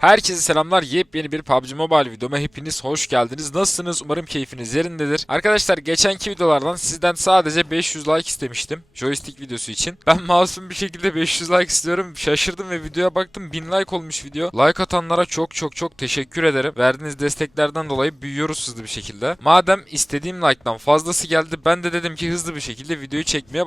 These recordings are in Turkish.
Herkese selamlar. Yepyeni bir PUBG Mobile videoma hepiniz hoş geldiniz. Nasılsınız? Umarım keyfiniz yerindedir. Arkadaşlar geçenki videolardan sizden sadece 500 like istemiştim. Joystick videosu için. Ben masum bir şekilde 500 like istiyorum. Şaşırdım ve videoya baktım 1000 like olmuş video. Like atanlara çok çok çok teşekkür ederim. Verdiğiniz desteklerden dolayı büyüyoruz hızlı bir şekilde. Madem istediğim like'dan fazlası geldi ben de dedim ki hızlı bir şekilde videoyu çekmeye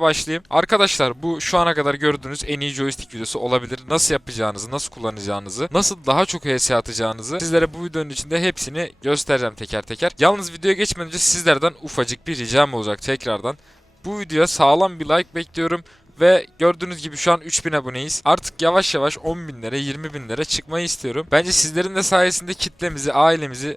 başlayayım. Arkadaşlar bu şu ana kadar gördüğünüz en iyi joystick videosu olabilir. Nasıl yapacağınızı, nasıl kullanacağınızı, nasıl daha çok HS atacağınızı sizlere bu videonun içinde hepsini göstereceğim teker teker. Yalnız videoya geçmeden önce sizlerden ufacık bir ricam olacak tekrardan. Bu videoya sağlam bir like bekliyorum. Ve gördüğünüz gibi şu an 3000 aboneyiz. Artık yavaş yavaş 10 binlere 20 binlere çıkmayı istiyorum. Bence sizlerin de sayesinde kitlemizi, ailemizi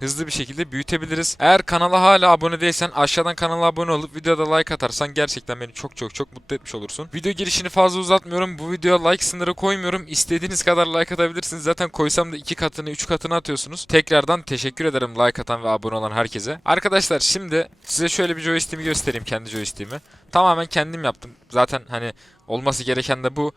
hızlı bir şekilde büyütebiliriz. Eğer kanala hala abone değilsen aşağıdan kanala abone olup videoda like atarsan gerçekten beni çok çok çok mutlu etmiş olursun. Video girişini fazla uzatmıyorum. Bu videoya like sınırı koymuyorum. İstediğiniz kadar like atabilirsiniz. Zaten koysam da 2 katını 3 katını atıyorsunuz. Tekrardan teşekkür ederim like atan ve abone olan herkese. Arkadaşlar şimdi size şöyle bir joystick'imi göstereyim kendi joystick'imi. Tamamen kendim yaptım. Zaten hani olması gereken de bu.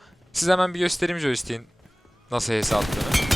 Size hemen bir göstereyim joystick'in nasıl HS attığını.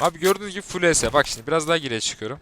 Abi gördüğünüz gibi full HS. Bak şimdi biraz daha geriye çıkıyorum.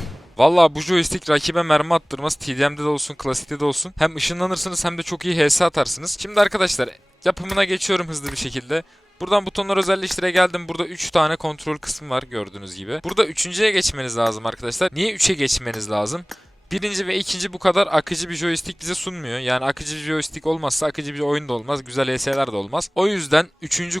Vallahi bu joystick rakibe mermi attırmaz. TDM'de de olsun, klasikte de olsun. Hem ışınlanırsınız hem de çok iyi HS atarsınız. Şimdi arkadaşlar yapımına geçiyorum hızlı bir şekilde. Buradan butonlar özelleştire geldim. Burada 3 tane kontrol kısmı var gördüğünüz gibi. Burada 3.ye geçmeniz lazım arkadaşlar. Niye 3'e geçmeniz lazım? Birinci ve ikinci bu kadar akıcı bir joystick bize sunmuyor. Yani akıcı bir joystick olmazsa akıcı bir oyun da olmaz. Güzel ES'ler de olmaz. O yüzden üçüncü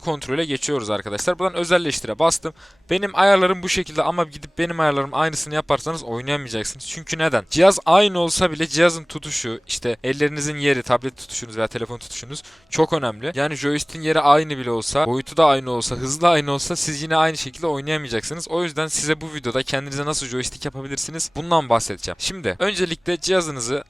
kontrole geçiyoruz arkadaşlar. Buradan özelleştire bastım. Benim ayarlarım bu şekilde ama gidip benim ayarlarım aynısını yaparsanız oynayamayacaksınız. Çünkü neden? Cihaz aynı olsa bile cihazın tutuşu, işte ellerinizin yeri, tablet tutuşunuz veya telefon tutuşunuz çok önemli. Yani joystick'in yeri aynı bile olsa, boyutu da aynı olsa, hızlı aynı olsa siz yine aynı şekilde oynayamayacaksınız. O yüzden size bu videoda kendinize nasıl joystick yapabilirsiniz bundan bahsedeceğim. Şimdi öncelikle cihazınızı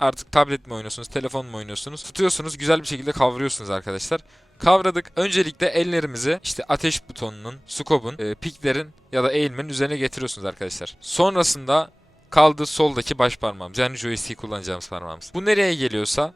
artık tablet mi oynuyorsunuz, telefon mu oynuyorsunuz? Tutuyorsunuz, güzel bir şekilde kavruyorsunuz arkadaşlar. Kavradık. Öncelikle ellerimizi işte ateş butonunun, scope'un, e, piklerin ya da eğilmenin üzerine getiriyorsunuz arkadaşlar. Sonrasında kaldı soldaki baş parmağımız. Yani joystick'i kullanacağımız parmağımız. Bu nereye geliyorsa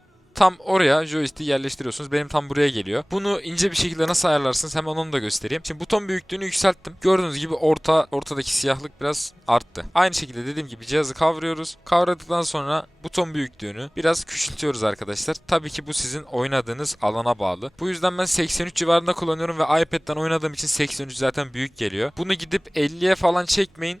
tam oraya joystick'i yerleştiriyorsunuz. Benim tam buraya geliyor. Bunu ince bir şekilde nasıl ayarlarsınız hemen onu da göstereyim. Şimdi buton büyüklüğünü yükselttim. Gördüğünüz gibi orta ortadaki siyahlık biraz arttı. Aynı şekilde dediğim gibi cihazı kavruyoruz. Kavradıktan sonra buton büyüklüğünü biraz küçültüyoruz arkadaşlar. Tabii ki bu sizin oynadığınız alana bağlı. Bu yüzden ben 83 civarında kullanıyorum ve iPad'den oynadığım için 83 zaten büyük geliyor. Bunu gidip 50'ye falan çekmeyin.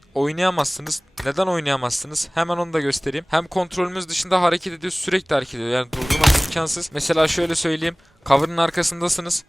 Oynayamazsınız. Neden oynayamazsınız? Hemen onu da göstereyim. Hem kontrolümüz dışında hareket ediyor, sürekli hareket ediyor. Yani durdurmak imkansız. Mesela şöyle söyleyeyim. Cover'ın arkasındasınız.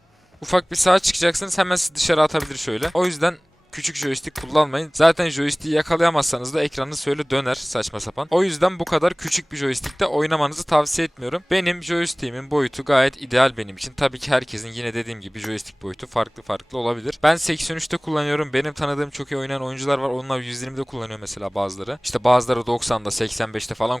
Ufak bir sağa çıkacaksınız hemen sizi dışarı atabilir şöyle. O yüzden küçük joystick kullanmayın. Zaten joystick'i yakalayamazsanız da ekranınız şöyle döner saçma sapan. O yüzden bu kadar küçük bir joystick'te oynamanızı tavsiye etmiyorum. Benim joystick'imin boyutu gayet ideal benim için. Tabii ki herkesin yine dediğim gibi joystick boyutu farklı farklı olabilir. Ben 83'te kullanıyorum. Benim tanıdığım çok iyi oynayan oyuncular var. Onlar 120'de kullanıyor mesela bazıları. İşte bazıları 90'da 85'te falan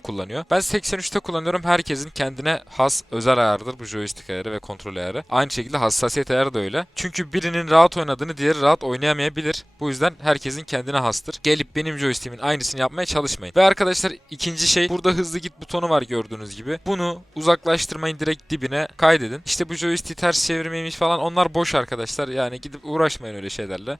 kullanıyor. Ben 83'te kullanıyorum. Herkesin kendine has özel ayarıdır bu joystick ayarı ve kontrol ayarı. Aynı şekilde hassasiyet ayarı da öyle. Çünkü birinin rahat oynadığını diğeri rahat oynayamayabilir. Bu yüzden herkesin kendine hastır. Gelip benim joystick'imin aynısını yapmaya çalışmayın. Ve arkadaşlar ikinci şey burada hızlı git butonu var gördüğünüz gibi. Bunu uzaklaştırmayın direkt dibine kaydedin. İşte bu joystick'i ters çevirmeymiş falan onlar boş arkadaşlar. Yani gidip uğraşmayın öyle şeylerle.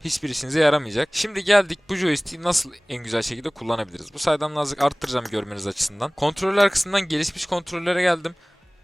Hiçbir işinize yaramayacak. Şimdi geldik bu joystick'i nasıl en güzel şekilde kullanabiliriz. Bu sayıdan azıcık arttıracağım görmeniz açısından. Kontroller kısmından gelişmiş kontrollere geldim.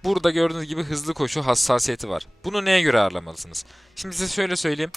Burada gördüğünüz gibi hızlı koşu hassasiyeti var. Bunu neye göre ayarlamalısınız? Şimdi size şöyle söyleyeyim.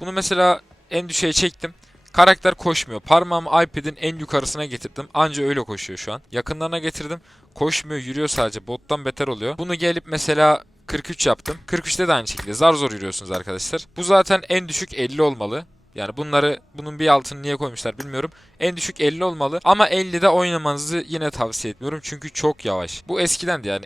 Bunu mesela en düşüğe çektim. Karakter koşmuyor. Parmağımı iPad'in en yukarısına getirdim. Anca öyle koşuyor şu an. Yakınlarına getirdim. Koşmuyor, yürüyor sadece. Bottan beter oluyor. Bunu gelip mesela 43 yaptım. 43'te de aynı şekilde zar zor yürüyorsunuz arkadaşlar. Bu zaten en düşük 50 olmalı. Yani bunları bunun bir altını niye koymuşlar bilmiyorum. En düşük 50 olmalı ama 50'de oynamanızı yine tavsiye etmiyorum çünkü çok yavaş. Bu eskiden de yani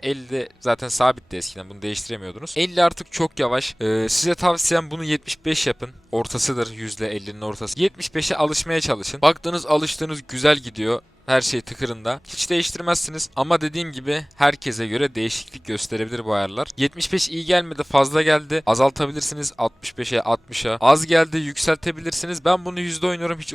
50'de zaten sabitti eskiden bunu değiştiremiyordunuz. 50 artık çok yavaş. Ee, size tavsiyem bunu 75 yapın. Ortasıdır %50'nin ortası. 75'e alışmaya çalışın. Baktığınız alıştığınız güzel gidiyor. Her şey tıkırında. Hiç değiştirmezsiniz. Ama dediğim gibi herkese göre değişiklik gösterebilir bu ayarlar. 75 iyi gelmedi fazla geldi. Azaltabilirsiniz 65'e 60'a. Az geldi yükseltebilirsiniz. Ben bunu yüzde oynuyorum hiç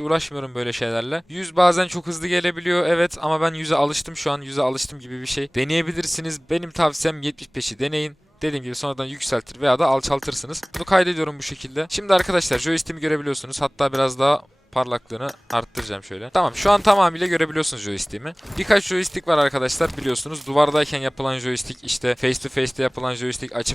uğraşmıyorum böyle şeylerle. 100 bazen çok hızlı gelebiliyor evet ama ben 100'e alıştım şu an 100'e alıştım gibi bir şey. Deneyebilirsiniz. Benim tavsiyem 75'i deneyin. Dediğim gibi sonradan yükseltir veya da alçaltırsınız. Bunu kaydediyorum bu şekilde. Şimdi arkadaşlar joystick'imi görebiliyorsunuz. Hatta biraz daha parlaklığını arttıracağım şöyle. Tamam şu an tamamıyla görebiliyorsunuz joystick'imi. Birkaç joystick var arkadaşlar biliyorsunuz. Duvardayken yapılan joystick işte face to face'te yapılan joystick, açı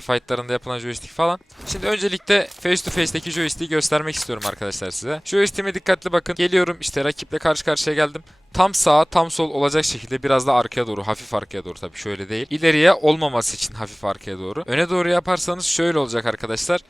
fight'larında yapılan joystick falan. Şimdi öncelikle face to face'teki joystick'i göstermek istiyorum arkadaşlar size. Joystick'ime dikkatli bakın. Geliyorum işte rakiple karşı karşıya geldim. Tam sağ, tam sol olacak şekilde biraz da arkaya doğru, hafif arkaya doğru tabii şöyle değil. İleriye olmaması için hafif arkaya doğru. Öne doğru yaparsanız şöyle olacak arkadaşlar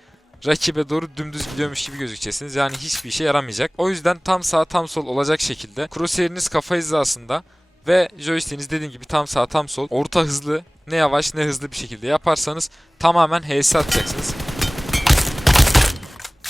rakibe doğru dümdüz gidiyormuş gibi gözükeceksiniz. Yani hiçbir işe yaramayacak. O yüzden tam sağ tam sol olacak şekilde crosshair'iniz kafa hizasında ve joystick'iniz dediğim gibi tam sağ tam sol orta hızlı ne yavaş ne hızlı bir şekilde yaparsanız tamamen HS atacaksınız.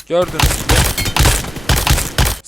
Gördüğünüz gibi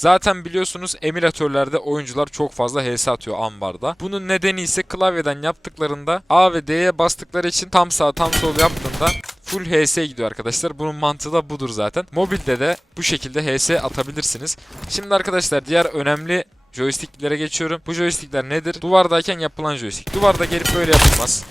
Zaten biliyorsunuz emülatörlerde oyuncular çok fazla HS atıyor ambarda. Bunun nedeni ise klavyeden yaptıklarında A ve D'ye bastıkları için tam sağ tam sol yaptığında full HS gidiyor arkadaşlar. Bunun mantığı da budur zaten. Mobilde de bu şekilde HS atabilirsiniz. Şimdi arkadaşlar diğer önemli joysticklere geçiyorum. Bu joystickler nedir? Duvardayken yapılan joystick. Duvarda gelip böyle yapılmaz.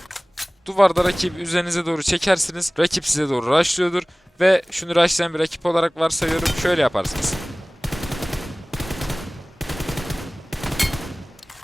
Duvarda rakibi üzerinize doğru çekersiniz. Rakip size doğru rushlıyordur. Ve şunu rushlayan bir rakip olarak varsayıyorum. Şöyle yaparsınız.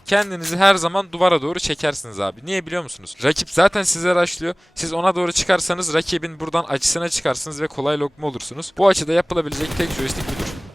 Kendinizi her zaman duvara doğru çekersiniz abi. Niye biliyor musunuz? Rakip zaten size rushlıyor. Siz ona doğru çıkarsanız rakibin buradan açısına çıkarsınız ve kolay lokma olursunuz. Bu açıda yapılabilecek tek joystick budur.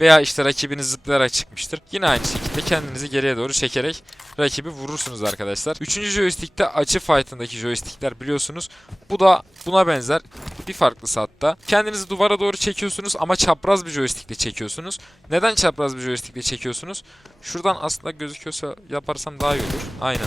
Veya işte rakibiniz zıplayarak çıkmıştır. Yine aynı şekilde kendinizi geriye doğru çekerek rakibi vurursunuz arkadaşlar. Üçüncü joystickte açı fight'ındaki joystickler biliyorsunuz. Bu da buna benzer. Bir farklısı hatta. Kendinizi duvara doğru çekiyorsunuz ama çapraz bir joystickle çekiyorsunuz. Neden çapraz bir joystickle çekiyorsunuz? Şuradan aslında gözüküyorsa yaparsam daha iyi olur. Aynen.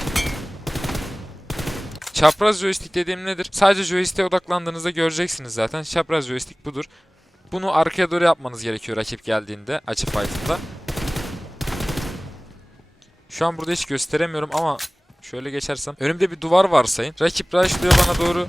Çapraz joystick dediğim nedir? Sadece joystick'e odaklandığınızda göreceksiniz zaten. Çapraz joystick budur. Bunu arkaya doğru yapmanız gerekiyor rakip geldiğinde açı fight'ında. Şu an burada hiç gösteremiyorum ama şöyle geçersem. Önümde bir duvar varsayın. Rakip rushlıyor bana doğru.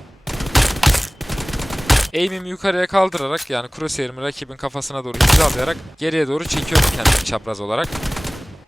Aim'imi yukarıya kaldırarak yani crosshair'imi rakibin kafasına doğru hizalayarak geriye doğru çekiyorum kendimi çapraz olarak.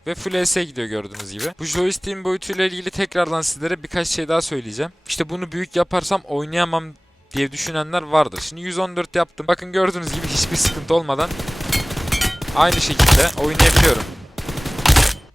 Ve full HS gidiyor gördüğünüz gibi. Bu joystick'in boyutuyla ilgili tekrardan sizlere birkaç şey daha söyleyeceğim. İşte bunu büyük yaparsam oynayamam diye düşünenler vardır. Şimdi 114 yaptım. Bakın gördüğünüz gibi hiçbir sıkıntı olmadan aynı şekilde oynayabiliyorum.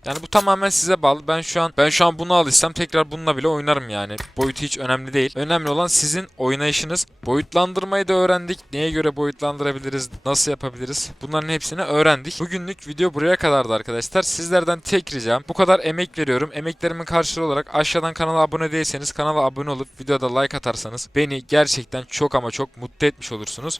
Yani bu tamamen size bağlı. Ben şu an ben şu an bunu alışsam tekrar bununla bile oynarım yani. Boyutu hiç önemli değil. Önemli olan sizin oynayışınız. Boyutlandırmayı da öğrendik. Neye göre boyutlandırabiliriz? Nasıl yapabiliriz? Bunların hepsini öğrendik. Bugünlük video buraya kadardı arkadaşlar. Sizlerden tek ricam bu kadar emek veriyorum. Emeklerimin karşılığı olarak aşağıdan kanala abone değilseniz kanala abone olup videoda like atarsanız beni gerçekten çok ama çok mutlu etmiş olursunuz.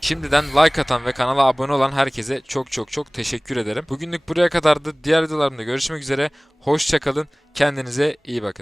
Şimdiden like atan ve kanala abone olan herkese çok çok çok teşekkür ederim. Bugünlük buraya kadardı. Diğer videolarımda görüşmek üzere. Hoşçakalın. Kendinize iyi bakın.